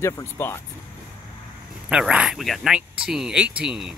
different spots. All right, we got 19, 18.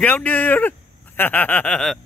Go, dude.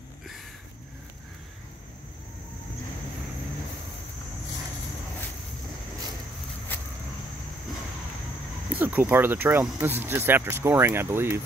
this is a cool part of the trail. This is just after scoring, I believe.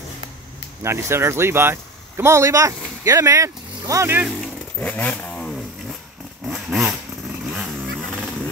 97, there's Levi. Come on, Levi. Get it, man. Come on, dude.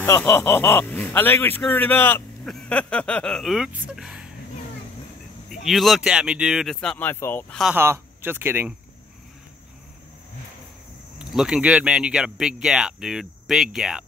Oh, I think we screwed him up. Oops. You looked at me, dude. It's not my fault. Haha. -ha. Just kidding. Looking good, man. You got a big gap, dude. Big gap.